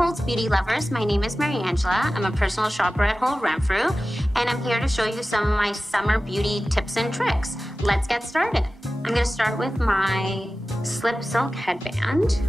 Holts beauty lovers, my name is Mariangela. I'm a personal shopper at Holt Renfrew, and I'm here to show you some of my summer beauty tips and tricks. Let's get started. I'm gonna start with my slip silk headband.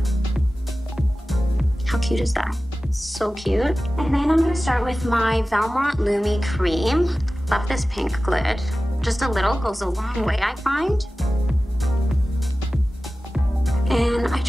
How cute is that? So cute. And then I'm gonna start with my Valmont Lumi Cream. Love this pink lid. Just a little goes a long way, I find.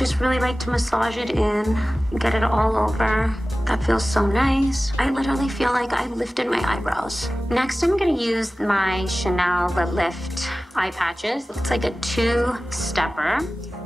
Just really like to massage it in, get it all over. That feels so nice. I literally feel like I lifted my eyebrows. Next, I'm gonna use my Chanel Le Lift eye patches. It's like a two-stepper.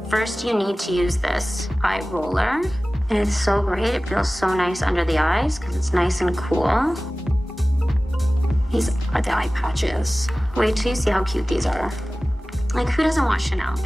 First, you need to use this eye roller. And it's so great. It feels so nice under the eyes because it's nice and cool. These are the eye patches. Wait till you see how cute these are. Like, who doesn't want Chanel?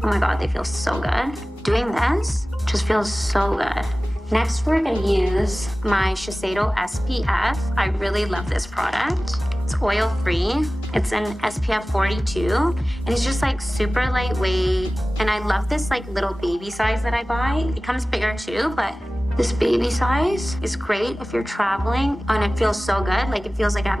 Oh my God, they feel so good. Doing this just feels so good. Next, we're gonna use my Shiseido SPF. I really love this product. It's oil-free. It's an SPF 42, and it's just like super lightweight. And I love this like little baby size that I buy. It comes bigger too, but this baby size is great if you're traveling, and it feels so good. Like it feels like I have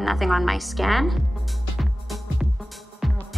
nothing on my skin.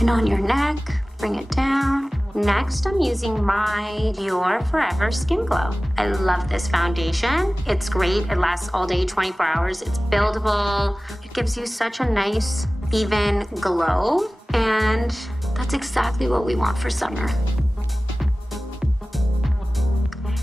And on your neck, bring it down. Next, I'm using my Dior Forever Skin Glow. I love this foundation. It's great. It lasts all day, 24 hours. It's buildable. It gives you such a nice, even glow. And that's exactly what we want for summer.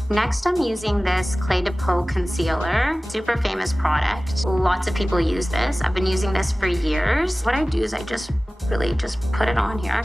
Next, I'm using this de Peau concealer. Super famous product. Lots of people use this. I've been using this for years. What I do is I just really just put it on here.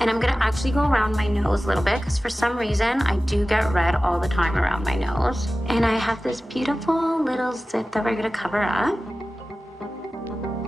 And I'm gonna actually go around my nose a little bit because for some reason I do get red all the time around my nose. And I have this beautiful little zip that we're gonna cover up.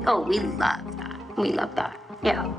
Oh, we love that. We love that. Yeah.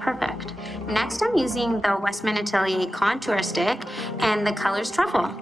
Perfect. Next, I'm using the Westman Atelier contour stick and the colors truffle.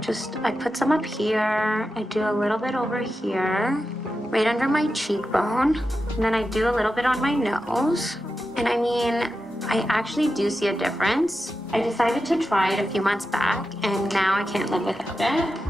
Just, I put some up here. I do a little bit over here, right under my cheekbone. And then I do a little bit on my nose. And I mean, I actually do see a difference. I decided to try it a few months back, and now I can't live without it.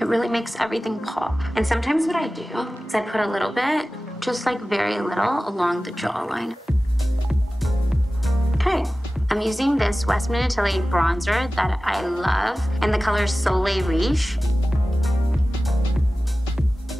It really makes everything pop. And sometimes what I do is I put a little bit just like very little along the jawline. Okay, I'm using this Westman Atelier bronzer that I love, and the color Soleil Riche.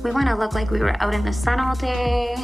We wanna look like we were out in the sun all day,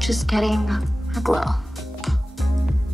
just getting a glow.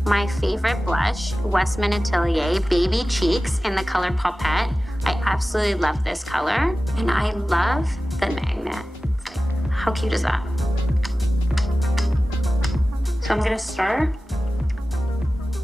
My favorite blush, Westman Atelier Baby Cheeks in the color Poppette. I absolutely love this color, and I love the magnet. How cute is that? So I'm gonna start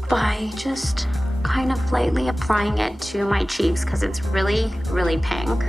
by just kind of lightly applying it to my cheeks because it's really, really pink.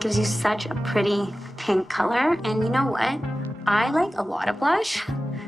Gives you such a pretty pink color. And you know what? I like a lot of blush.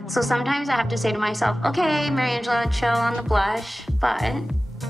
So sometimes I have to say to myself, okay, Mariangela, chill on the blush. But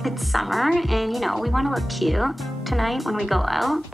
it's summer and you know, we wanna look cute tonight when we go out.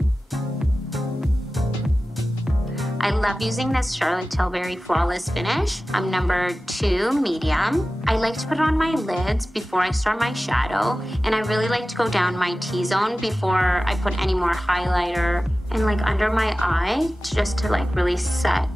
I love using this Charlotte Tilbury Flawless Finish. I'm number two, medium. I like to put it on my lids before I start my shadow, and I really like to go down my T-zone before I put any more highlighter and like under my eye, to just to like really set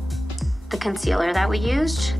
the concealer that we used.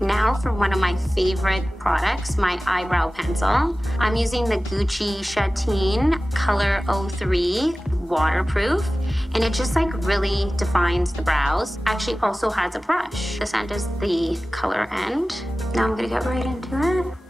Now for one of my favorite products, my eyebrow pencil. I'm using the Gucci Chatine Color 03 waterproof and it just like really defines the brows. Actually also has a brush. This end is the color end. Now I'm gonna get right into it.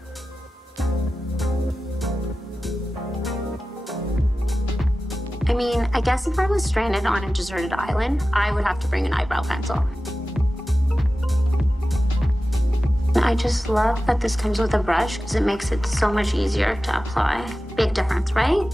Guess if I was stranded on a deserted island, I would have to bring an eyebrow pencil. I just love that this comes with a brush because it makes it so much easier to apply. Big difference, right?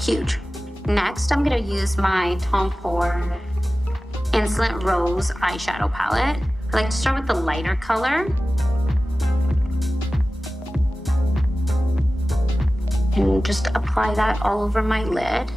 Huge. Next, I'm gonna use my Tom Ford Insolent Rose eyeshadow palette. I like to start with the lighter color. And just apply that all over my lid.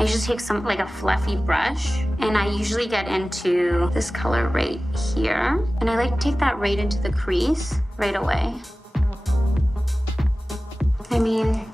I just take some like a fluffy brush and I usually get into this color right here. And I like to take that right into the crease right away. I mean,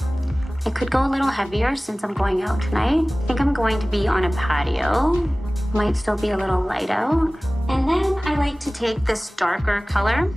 I could go a little heavier since I'm going out tonight. I think I'm going to be on a patio. Might still be a little light out. And then I like to take this darker color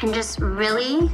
and just really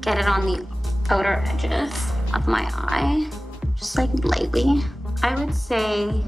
get it on the outer edges of my eye, just like lightly. I would say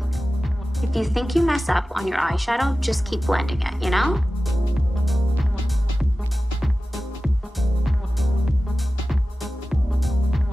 if you think you mess up on your eyeshadow, just keep blending it, you know?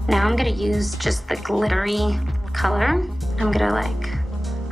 Now I'm gonna use just the glittery color. I'm gonna like,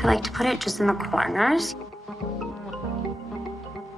I like to put it just in the corners.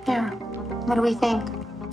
There, what do we think?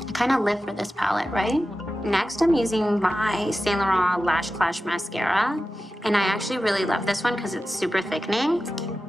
I kind of live for this palette, right? Next, I'm using my Saint Laurent Lash Clash Mascara. And I actually really love this one because it's super thickening.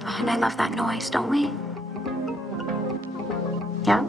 Oh, and I love that noise, don't we? Yeah,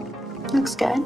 looks good.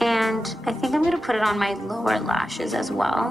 And I think I'm gonna put it on my lower lashes as well.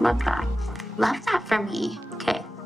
Love that. Love that for me.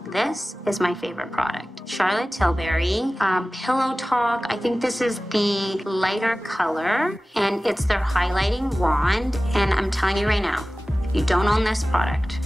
This is my favorite product. Charlotte Tilbury um, Pillow Talk. I think this is the lighter color and it's their highlighting wand. And I'm telling you right now, if you don't own this product,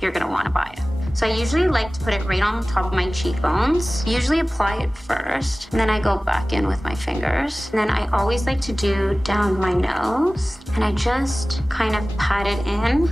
you're gonna wanna buy it. So I usually like to put it right on top of my cheekbones. Usually apply it first, and then I go back in with my fingers. And then I always like to do down my nose, and I just kind of pat it in.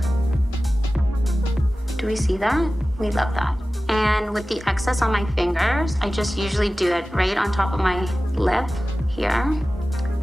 Do we see that? We love that. And with the excess on my fingers, I just usually do it right on top of my lip here.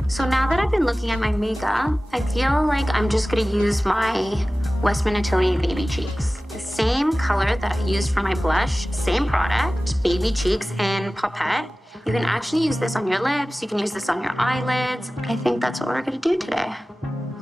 So now that I've been looking at my makeup, I feel like I'm just gonna use my Westman Atelier Baby Cheeks. The same color that I used for my blush, same product, Baby Cheeks in Popette. You can actually use this on your lips, you can use this on your eyelids. I think that's what we're gonna do today.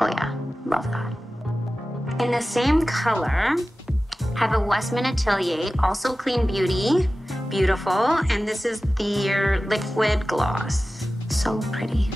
Oh yeah, love that. In the same color, have a Westman Atelier, also Clean Beauty, beautiful. And this is their liquid gloss. So pretty.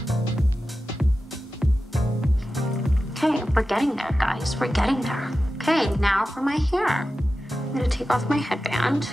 Okay, we're getting there, guys. We're getting there. Okay, now for my hair. I'm gonna take off my headband.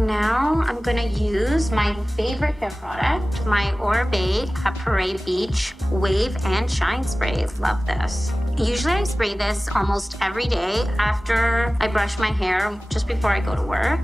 Now I'm gonna use my favorite hair product, my Oribe Apres Beach Wave and Shine Spray. Love this. Usually I spray this almost every day after I brush my hair, just before I go to work.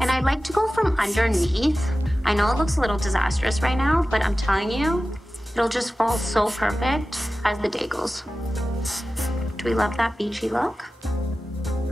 And I like to go from underneath. I know it looks a little disastrous right now, but I'm telling you, it'll just fall so perfect as the day goes. Do we love that beachy look?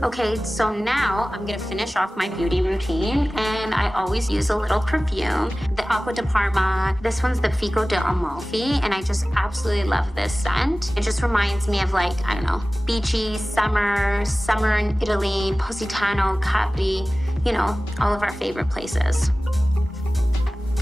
Okay, so now I'm gonna finish off my beauty routine and I always use a little perfume. The Acqua di Parma, this one's the Fico di Amalfi and I just absolutely love this scent. It just reminds me of like, I don't know, beachy, summer, summer in Italy, Positano, Capri, you know, all of our favorite places.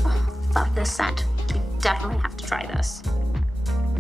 Oh, love this scent. You definitely have to try this.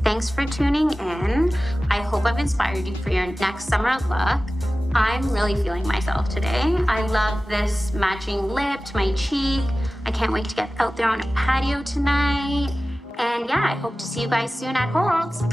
Thanks for tuning in. I hope I've inspired you for your next summer look. I'm really feeling myself today. I love this matching lip to my cheek. I can't wait to get out there on a patio tonight. And yeah, I hope to see you guys soon at Holts.